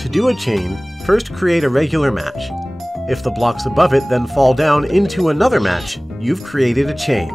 To do a chain, first create a regular match. If the blocks above it then fall down into another match, you've created a chain.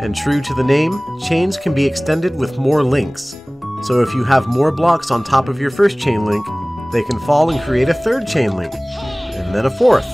And true to the name, chains can be extended with more links. So if you have more blocks on top of your first chain link, they can fall and create a third chain link, and then a fourth,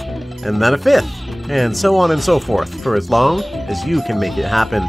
and then a fifth, and so on and so forth for as long as you can make it happen.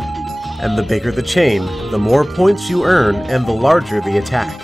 And the bigger the chain, the more points you earn and the larger the attack.